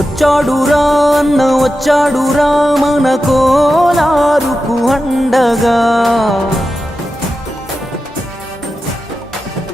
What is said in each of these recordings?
వచ్చాడురా అన్న వచ్చాడురా మన కోలారుకు అండగా.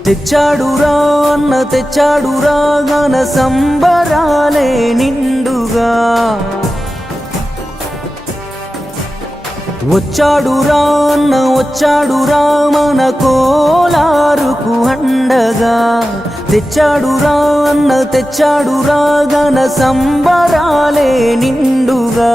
తెచ్చాడురా అన్న తెచ్చాడురా గన సంబరాలే నిండుగా. వచ్చాడురా అన్న వచ్చాడురా మన కోలారుకు అండగా. తెచ్చాడురా అన్న తెచ్చాడురా గన సంబరాలే నిండుగా.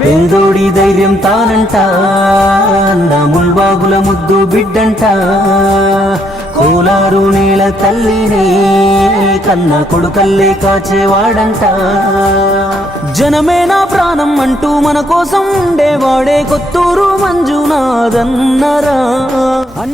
పేదోడి ధైర్యం తానంట అన్న ముల్బాగుల ముద్దు బిడ్డంట. కోలారు నేల తల్లినే కన్న కొడుకల్లే కాచేవాడంట. జనమే నా ప్రాణం అంటూ మన కోసం ఉండేవాడే కొత్తూరు మంజునాథన్నరా.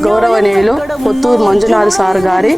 గౌరవనీయులు పుత్తూరు మంజునాథ్ సార్ గారి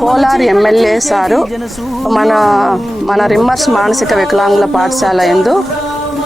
కోలార్ ఎమ్మెల్యే సారు మన మన రిమ్మర్స్ మానసిక వికలాంగుల పాఠశాల ఎందు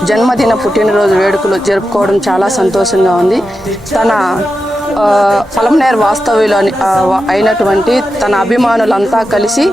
జన్మదిన పుట్టినరోజు వేడుకలు జరుపుకోవడం చాలా సంతోషంగా ఉంది. తన పలమనేరు వాస్తవ్యులు అని- అయినటువంటి తన అభిమానులంతా కలిసి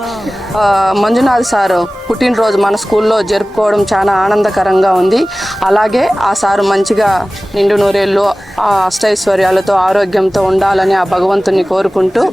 మంజునాథ్ సారు పుట్టినరోజు మన స్కూల్లో జరుపుకోవడం చాలా ఆనందకరంగా ఉంది. అలాగే ఆ సారు మంచిగా నిండు నూరేళ్ళు ఆ అష్టైశ్వర్యాలతో ఆరోగ్యంతో ఉండాలని ఆ భగవంతుని కోరుకుంటూ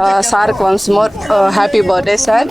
ఆ, సార్కి once more happy birthday sir.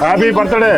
Happy birthday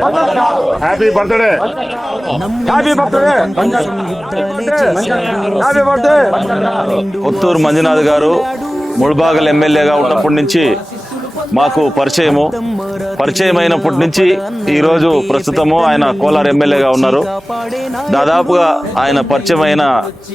happy birthday happy birthday happy birthday Kothuru Manjunath గారు ముడిబాగల్ ఎమ్మెల్యేగా ఉన్నప్పటి నుంచి మాకు పరిచయము. పరిచయం అయినప్పటి నుంచి ఈరోజు ప్రస్తుతము ఆయన కోలార్ ఎమ్మెల్యేగా ఉన్నారు. దాదాపుగా ఆయన పరిచయం అయిన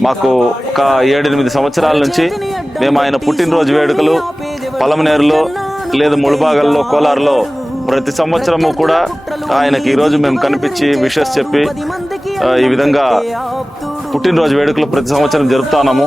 మాకు ఒక ఏడెనిమిది సంవత్సరాల నుంచి మేము ఆయన పుట్టినరోజు వేడుకలు పలమనేరులో లేదు ముడిబాగల్లో కోలార్లో ప్రతి సంవత్సరము కూడా ఆయనకి ఈరోజు మేము కనిపించి విషెస్ చెప్పి ఈ విధంగా పుట్టినరోజు వేడుకలు ప్రతి సంవత్సరం జరుపుతున్నాము.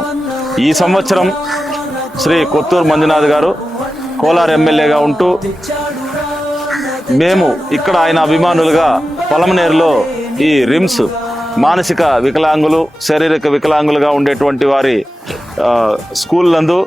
ఈ సంవత్సరం శ్రీ కొత్తూరు మంజునాథ్ గారు కోలార్ ఎమ్మెల్యేగా ఉంటూ మేము ఇక్కడ ఆయన అభిమానులుగా పొలమనేరులో ఈ రిమ్స్ మానసిక వికలాంగులు శారీరక వికలాంగులుగా ఉండేటువంటి వారి స్కూల్ నందు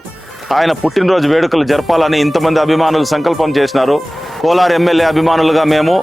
ఆయన పుట్టినరోజు వేడుకలు జరపాలని ఇంతమంది అభిమానులు సంకల్పం చేసినారు. కోలార్ ఎమ్మెల్యే అభిమానులుగా మేము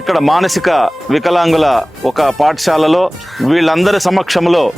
ఇక్కడ మానసిక వికలాంగుల ఒక పాఠశాలలో వీళ్ళందరి సమక్షంలో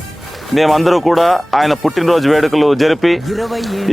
మేమందరూ కూడా ఆయన పుట్టినరోజు వేడుకలు జరిపి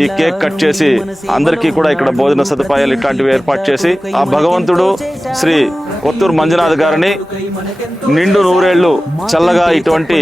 ఈ కేక్ కట్ చేసి అందరికీ కూడా ఇక్కడ భోజన సదుపాయాలు ఇట్లాంటివి ఏర్పాటు చేసి ఆ భగవంతుడు శ్రీ కొత్తూరు మంజునాథ్ గారిని నిండు నూరేళ్ళు చల్లగా ఇటువంటి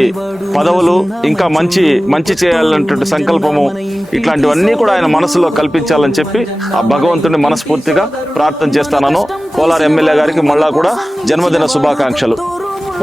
పదవులు ఇంకా మంచి మంచి చేయాలన్నటువంటి సంకల్పము ఇట్లాంటివన్నీ కూడా ఆయన మనసులో కల్పించాలని చెప్పి ఆ భగవంతుడిని మనస్ఫూర్తిగా ప్రార్థన చేస్తాను కోలార్ ఎమ్మెల్యే గారికి మళ్ళా కూడా జన్మదిన శుభాకాంక్షలు.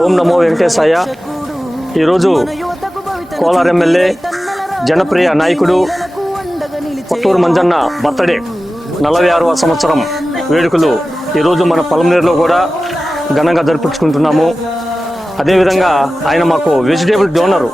ఓం నమో వెంకటేశాయ ఈరోజు కోలార్ ఎమ్మెల్యే జనప్రియ నాయకుడు పుత్తూరు మంజన్న బర్త్డే నలభై ఆరవ సంవత్సరం వేడుకలు. ఈరోజు మన పలమనేరులో కూడా ఘనంగా జరిపించుకుంటున్నాము. అదేవిధంగా ఆయన మాకు వెజిటేబుల్ డోనరు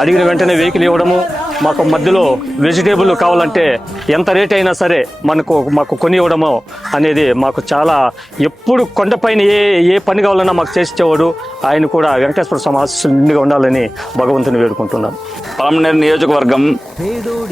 అడిగిన వెంటనే వెహికల్ ఇవ్వడము మాకు మధ్యలో వెజిటేబుల్ కావాలంటే ఎంత రేట్ అయినా సరే మనకు మాకు కొని ఇవ్వడము అనేది మాకు చాలా ఎప్పుడు కొండపైన ఏ ఏ పని కావాలన్నా మాకు చేసేవాడు ఆయన కూడా వెంకటేశ్వర స్వామి ఆశీస్సులు నిండుగా ఉండాలని భగవంతుని వేడుకుంటున్నాం. పలమనేరు నియోజకవర్గం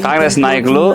కాంగ్రెస్ నాయకులు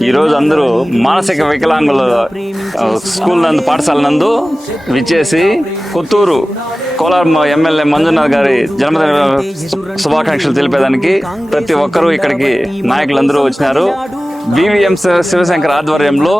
ఈరోజు అందరూ మానసిక వికలాంగుల స్కూల్ నందు పాఠశాల నందు విచ్చేసి కొత్తూరు కోలార్ ఎమ్మెల్యే మంజునాథ్ గారి జన్మదిన శుభాకాంక్షలు తెలిపేదానికి ప్రతి ఒక్కరూ ఇక్కడికి నాయకులందరూ వచ్చినారు. బీవీఎం శివశంకర్ ఆధ్వర్యంలో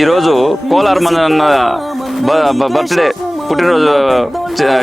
ఈరోజు కోలార్ మంజున బర్త్డే పుట్టినరోజు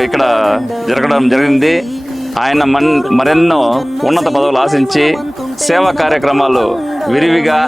ఇక్కడ జరగడం జరిగింది. ఆయన మన్ మరెన్నో ఉన్నత పదవులు ఆశించి సేవా కార్యక్రమాలు విరివిగా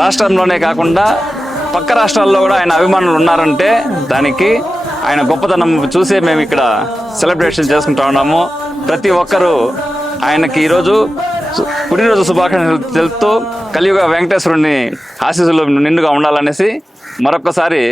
రాష్ట్రంలోనే కాకుండా పక్క రాష్ట్రాల్లో కూడా ఆయన అభిమానులు ఉన్నారంటే దానికి ఆయన గొప్పతనం చూసే మేము ఇక్కడ సెలబ్రేషన్ చేసుకుంటా ఉన్నాము. ప్రతి ఒక్కరూ ఆయనకి ఈరోజు పుట్టినరోజు శుభాకాంక్షలు తెలుపుతూ కలియుగ వెంకటేశ్వరుని ఆశీస్సులు నిండుగా ఉండాలనేసి మరొకసారి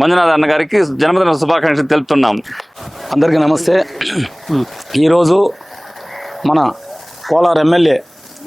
మంజునాథ్ అన్న గారికి జన్మదిన శుభాకాంక్షలు తెలుపుతున్నాం. అందరికీ నమస్తే. ఈరోజు మన కోలార్ ఎమ్మెల్యే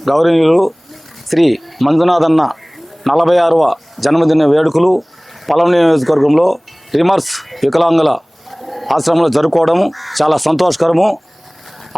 గౌరవనీయులు శ్రీ మంజునాథ్ అన్న నలభై ఆరవ జన్మదిన వేడుకలు పలం నియోజకవర్గంలో రిమర్స్ వికలాంగుల ఆశ్రమంలో జరుపుకోవడం చాలా సంతోషకరము.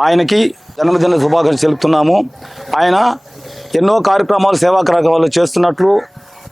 ఆయనకి జన్మదిన శుభాకాంక్షలు తెలుపుతున్నాము ఆయన ఎన్నో కార్యక్రమాలు సేవా కార్యక్రమాలు చేస్తున్నట్లు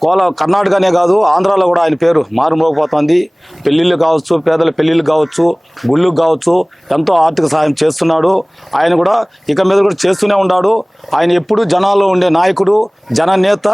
కోల కర్ణాటకనే కాదు ఆంధ్రాలో కూడా ఆయన పేరు మారుమోగిపోతుంది పెళ్ళిళ్ళు కావచ్చు పేదల పెళ్ళిళ్ళు కావచ్చు గుళ్ళు కావచ్చు ఎంతో ఆర్థిక సహాయం చేస్తున్నాడు. ఆయన కూడా ఇక మీద కూడా చేస్తూనే ఉన్నాడు. ఆయన ఎప్పుడు జనాల్లో ఉండే నాయకుడు జననేత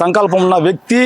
సంకల్పం ఉన్న వ్యక్తి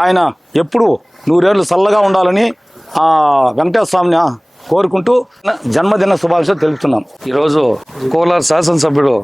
ఆయన ఎప్పుడు నూరేళ్ళు చల్లగా ఉండాలని ఆ వెంకటేశ్వర స్వామిని కోరుకుంటూ జన్మదిన శుభాకాంక్షలు తెలుపుతున్నాం. ఈరోజు కోలార్ శాసనసభ్యుడు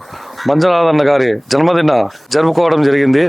మంజునాథన్న గారి జన్మదిన జరుపుకోవడం జరిగింది.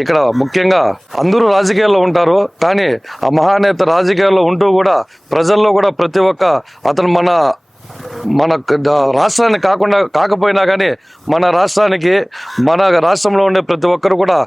ఇక్కడ ముఖ్యంగా అందరూ రాజకీయాల్లో ఉంటారు కానీ ఆ మహానేత రాజకీయాల్లో ఉంటూ కూడా ప్రజల్లో కూడా ప్రతి ఒక్క అతను మన మన రాష్ట్రానికి కాకుండా కాకపోయినా కానీ మన రాష్ట్రానికి మన రాష్ట్రంలో ఉండే ప్రతి ఒక్కరు కూడా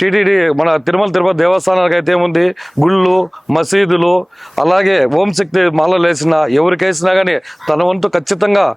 టీటీడీ మన తిరుమల తిరుపతి దేవస్థానాలకు అయితే ఏముంది? గుళ్ళు మసీదులు అలాగే ఓం శక్తి మాలలు వేసిన ఎవరికేసినా కానీ తన వంతు ఖచ్చితంగా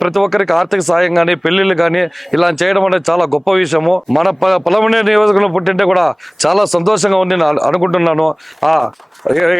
ప్రతి ఒక్కరికి ఆర్థిక సాయం కానీ పెళ్ళిళ్ళు కానీ ఇలా చేయడం అనేది చాలా గొప్ప విషయము. మన ప- పొలమనేరు నియోజకవర్గంలో పుట్టింటే కూడా చాలా సంతోషంగా ఉంది నేను అనుకుంటున్నాను. ఆ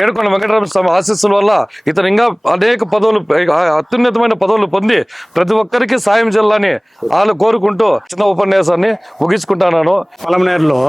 ఏడుకొండ వెంకటరమణ స్వామి ఆశీస్సుల వల్ల ఇతను ఇంకా అనేక పదవులు అత్యున్నతమైన పదవులు పొంది ప్రతి ఒక్కరికి సాయం చేయాలని వాళ్ళు కోరుకుంటూ చిన్న ఉపన్యాసాన్ని ముగించుకుంటున్నాను. పలమనేరులో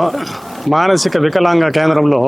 మానసిక వికలాంగ కేంద్రంలో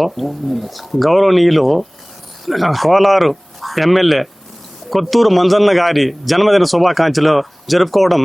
గౌరవనీయులు కోలారు ఎమ్మెల్యే కొత్తూరు మంజన్న గారి జన్మదిన శుభాకాంక్షలు జరుపుకోవడం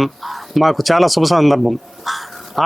మాకు చాలా శుభ సందర్భం.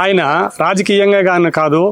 ఆయన రాజకీయంగా కానీ కాదు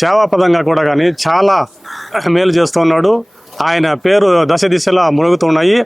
సేవాపదంగా కూడా కానీ చాలా మేలు చేస్తున్నాడు. ఆయన పేరు దశ దిశలా మునుగుతున్నాయి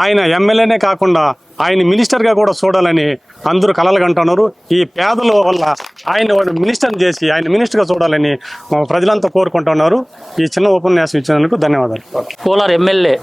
ఆయన ఎమ్మెల్యేనే కాకుండా ఆయన మినిస్టర్గా కూడా చూడాలని అందరూ కలలు కంటున్నారు. ఈ పేదల వల్ల ఆయన మినిస్టర్ చేసి ఆయన మినిస్టర్గా చూడాలని మా ప్రజలంతా కోరుకుంటున్నారు. ఈ చిన్న ఉపన్యాసం ఇచ్చినందుకు ధన్యవాదాలు. కోలార్ ఎమ్మెల్యే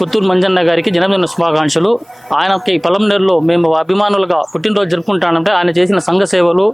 పుత్తూరు మంజన్న గారికి జన్మదిన శుభాకాంక్షలు. ఆయనకి పొలంనేరులో మేము అభిమానులుగా పుట్టినరోజు జరుపుకుంటానంటే ఆయన చేసిన సంఘ సేవలు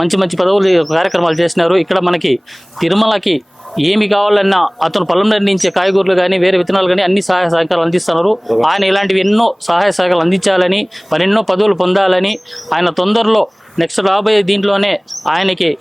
మంచి మంచి పదవులు కార్యక్రమాలు చేసినారు. ఇక్కడ మనకి తిరుమలకి ఏమి కావాలన్నా అతను పొలంనేరు నుంచి కాయగూరలు కానీ వేరే విత్తనాలు కానీ అన్ని సహాయ సహకారాలు అందిస్తున్నారు. ఆయన ఇలాంటివి ఎన్నో సహాయ సహకారాలు అందించాలని మరెన్నో పదవులు పొందాలని ఆయన తొందరలో నెక్స్ట్ రాబోయే దీంట్లోనే ఆయనకి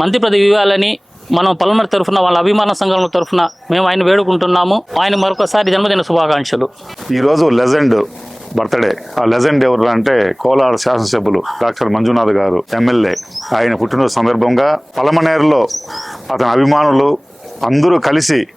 మంత్రి పదవి ఇవ్వాలని మనం పల్మర్ తరఫున వాళ్ళ అభిమాన సంఘం తరఫున మేము ఆయన వేడుకుంటున్నాము. ఆయన మరొకసారి జన్మదిన శుభాకాంక్షలు. ఈరోజు లెజెండ్ బర్త్డే. ఆ లెజెండ్ ఎవరు అంటే కోలార్ శాసనసభ్యులు డాక్టర్ మంజునాథ్ గారు ఎమ్మెల్యే. ఆయన పుట్టినరోజు సందర్భంగా పలమనేరులో అతని అభిమానులు అందరూ కలిసి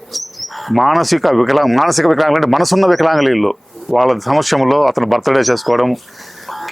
మానసిక వికలాంగ మానసిక వికలాంగులు అంటే మనసున్న వికలాంగులు వాళ్ళ. సమక్షంలో అతను బర్త్డే చేసుకోవడం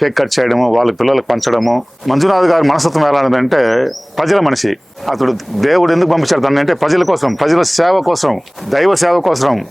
కేక్ కట్ చేయడము వాళ్ళ పిల్లలకు పంచడము. మంజునాథ్ గారి మనస్తత్వం ఎలా అంటే ప్రజల మనిషి. అతడు దేవుడు ఎందుకు పంపించాడు తనని అంటే ప్రజల కోసం ప్రజల సేవ కోసం దైవ సేవ కోసం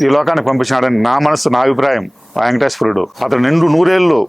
ఈ లోకానికి పంపించాడని నా మనసు నా అభిప్రాయం. వెంకటేశ్వరుడు. అతడు నిండు నూరేళ్ళు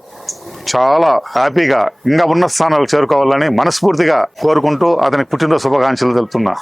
చాలా హ్యాపీగా ఇంకా ఉన్న స్థానాలు చేరుకోవాలని మనస్ఫూర్తిగా కోరుకుంటూ అతనికి పుట్టినరోజు శుభాకాంక్షలు తెలుపుతున్నా.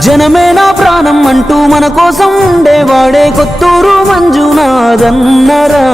జనమే నా ప్రాణం అంటూ మన కోసం ఉండేవాడే కొత్తూరు మంజునాథన్నరా.